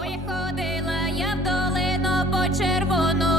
Ой, ходила я в долину по червону.